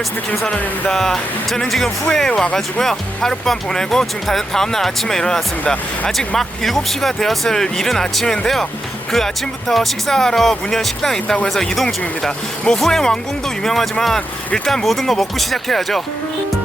웨스트 김선훈입니다. 저는 지금 후에 와가지고요. 하룻밤 보내고 지금 다, 다음날 아침에 일어났습니다. 아직 막 7시가 되었을 이른 아침인데요. 그 아침부터 식사하러 문현 식당에 있다고 해서 이동 중입니다. 뭐 후에 왕궁도 유명하지만 일단 모든 거 먹고 시작해야죠.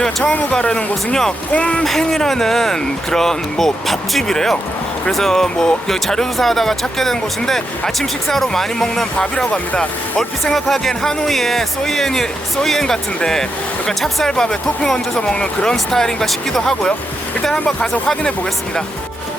제가 처음 가려는 곳은요 꼼행이라는 그런 뭐 밥집이래요. 그래서 뭐 여기 자료조사하다가 찾게 된 곳인데 아침 식사로 많이 먹는 밥이라고 합니다. 얼핏 생각하기엔 하노이의 소이엔이 소이엔 같은데 그러니까 찹쌀밥에 토핑 얹어서 먹는 그런 스타일인가 싶기도 하고요. 일단 한번 가서 확인해 보겠습니다.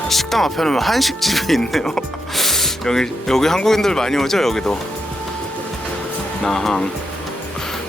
식당 앞에는 한식집이 있네요? 여기 여기 한국인들 많이 오죠 여기도? 나항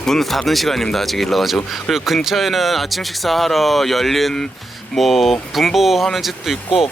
문은 닫은 시간입니다 아직 일러가지고. 그리고 근처에는 아침 식사하러 열린 뭐 분보하는 집도 있고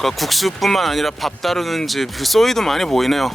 그 국수뿐만 아니라 밥 다루는 집 소이도 많이 보이네요.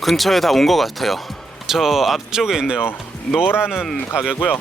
근처에 다 온 것 같아요. 저 앞쪽에 있네요. 노라는 가게고요.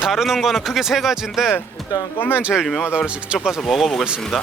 다루는 거는 크게 세 가지인데 일단 껌맨 제일 유명하다 그래서 그쪽 가서 먹어보겠습니다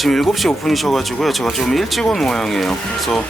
아침 7시 오픈이셔가지고요. 제가 좀 일찍 온 모양이에요. 그래서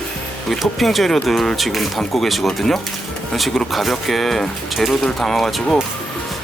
여기 토핑 재료들 지금 담고 계시거든요. 이런 식으로 가볍게 재료들 담아가지고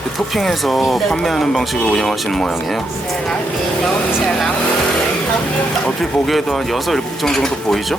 그 토핑해서 판매하는 방식으로 운영하시는 모양이에요. 얼핏 보기에도 한 6, 7종 정도 보이죠?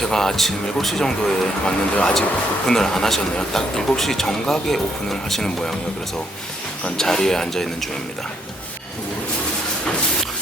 제가 아침 7시 정도에 왔는데 아직 오픈을 안 하셨네요. 딱 7시 정각에 오픈을 하시는 모양이에요. 그래서 자리에 앉아 있는 중입니다.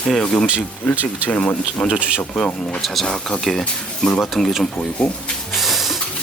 네, 여기 음식 일찍 제일 먼저 주셨고요. 뭔가 자작하게 물 같은 게 좀 보이고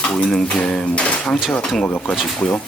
보이는 게 뭐 향채 같은 거 몇 가지 있고요.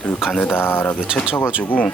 그리고 가느다랗게 채쳐가지고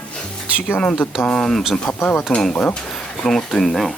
튀겨놓은 듯한 무슨 파파야 같은 건가요? 그런 것도 있네요.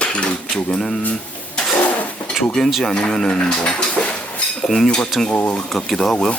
그리고 이쪽에는 조개인지 아니면은 뭐 공유 같은 거 같기도 하고요.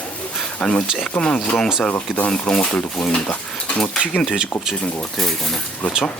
아니면 쬐끄만 우렁쌀 같기도 한 그런 것들도 보입니다. 뭐 튀긴 돼지 껍질인 것 같아요, 이거는. 그렇죠?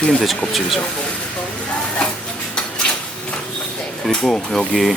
튀긴 돼지 껍질이죠. 그리고 여기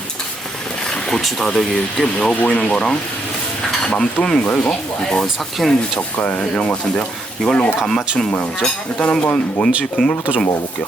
고추 다대기 꽤 매워 보이는 거랑 맘똠인가요 이거? 이거 삭힌 젓갈 이런 것 같은데요. 이걸로 뭐 간 맞추는 모양이죠. 일단 한번 뭔지 국물부터 좀 먹어볼게요.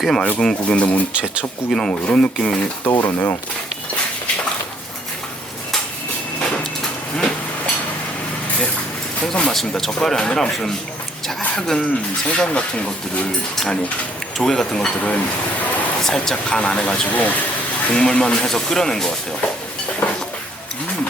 꽤 맑은 국인데 뭐 제첩국이나 뭐 이런 느낌이 떠오르네요. 음? 네, 생선 맛입니다. 젓갈이 아니라 무슨 작은 생선 같은 것들을 아니 조개 같은 것들을 살짝 간 안 해가지고 국물만 해서 끓여낸 것 같아요. 음,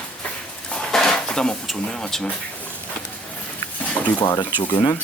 아, 부담 없고 좋네요 아침에. 그리고 아래쪽에는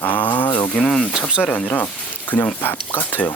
아 여기는 찹쌀이 아니라 그냥 밥 같아요.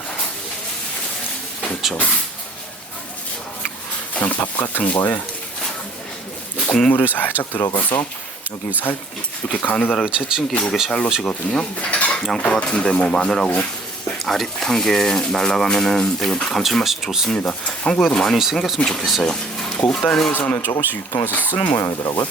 그렇죠. 그냥 밥 같은 거에 국물이 살짝 들어가서 여기 살 이렇게 가느다랗게 채친 게 이게 샬롯이거든요. 양파 같은데 뭐 마늘하고 아릿한 게 날라가면은 되게 감칠맛이 좋습니다. 한국에도 많이 생겼으면 좋겠어요. 고급 다이닝에서는 조금씩 유통해서 쓰는 모양이더라고요.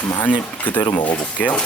한번 한입 그대로 먹어볼게요.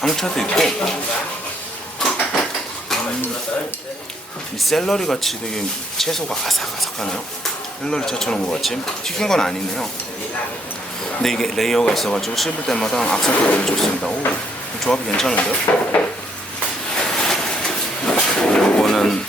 상차도 있고 음. 이 샐러리 같이 되게 채소가 아삭아삭하네요. 샐러리 채쳐놓은 것 같이 튀긴 건 아니네요. 근데 이게 레이어가 있어가지고 씹을 때마다 악센트가 되게 좋습니다. 오, 조합이 괜찮은데요? 이거는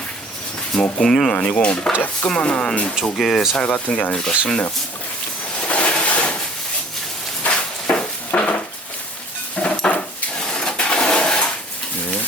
뭐 공유는 아니고 쬐끄만한 조개 살 같은 게 아닐까 싶네요. 네.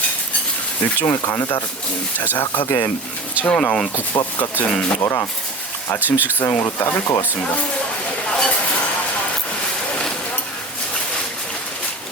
일종의 가느다라 자작하게 채워 나온 국밥 같은 거라 아침 식사용으로 딱일 것 같습니다.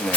네.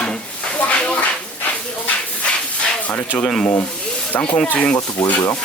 음. 아래쪽에는 뭐 땅콩 튀긴 것도 보이고요.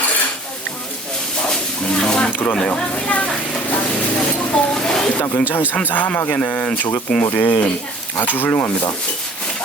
음, 그러네요. 일단 굉장히 삼삼하게는 조개 국물이 아주 훌륭합니다.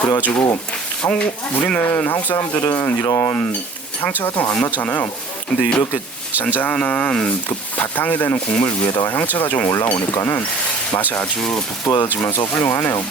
그래가지고 한국 우리는 한국 사람들은 이런 향채 같은 거 안 넣잖아요. 근데 이렇게 잔잔한 그 바탕이 되는 국물 위에다가 향채가 좀 올라오니까는 맛이 아주 돋보여지면서 훌륭하네요.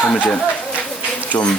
그럼 이제 좀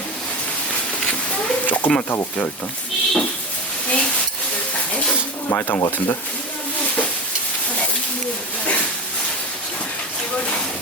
조금만 타볼게요 일단. 많이 탄 것 같은데?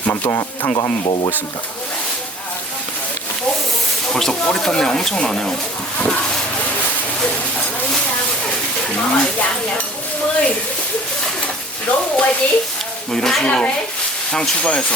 맘통 탄거 한번 먹어보겠습니다. 벌써 꼬리 탄내 엄청 나네요. 뭐 이런 식으로 향 추가해서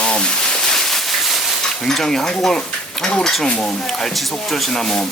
굉장히 한국어 한국으로 치면 뭐 갈치 속젓이나 뭐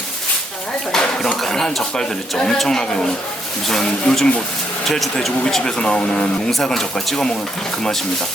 그런 강한 젓갈들 있죠. 엄청나게 뭐 무슨 요즘 뭐 제주 돼지고기 집에서 나오는 농사간 젓갈 찍어 먹는 그 맛입니다.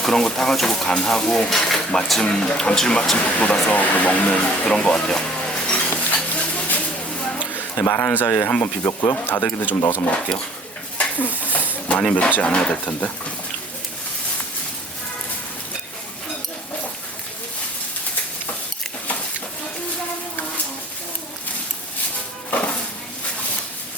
그런 거 타가지고 간하고 맛좀 감칠맛 좀 돋아서 먹는 그런 것 같아요. 네, 말하는 사이에 한번 비볐고요. 다대기도 좀 넣어서 먹을게요. 많이 맵지 않아야 될 텐데.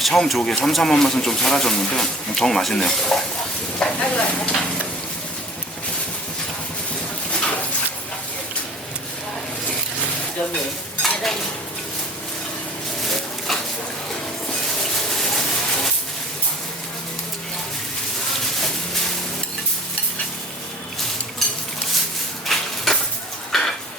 처음 조개 삼삼한 맛은 좀 사라졌는데 너무 맛있네요.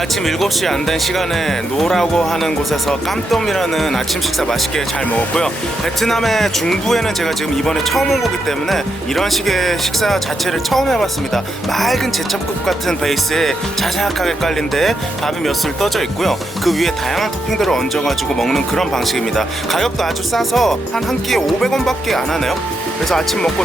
아침 7시 안 된 시간에 노라고 하는 곳에서 깜똠이라는 아침 식사 맛있게 잘 먹었고요. 베트남의 중부에는 제가 지금 이번에 처음 온 거기 때문에 이런 식의 식사 자체를 처음 해봤습니다. 맑은 제첩국 같은 베이스에 자작하게 깔린 데에 밥이 몇 술 떠져 있고요. 그 위에 다양한 토핑들을 얹어가지고 먹는 그런 방식입니다. 가격도 아주 싸서 한 한 끼에 500원밖에 안 하네요. 그래서 아침 먹고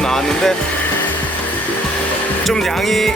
나왔는데 좀 양이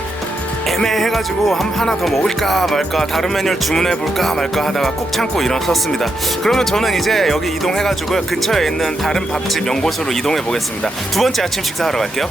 애매해가지고 한 하나 더 먹을까 말까 다른 메뉴를 주문해 볼까 말까 하다가 꼭 참고 일어섰습니다. 그러면 저는 이제 여기 이동해가지고 근처에 있는 다른 밥집 연곳으로 이동해 보겠습니다. 두 번째 아침 식사하러 갈게요.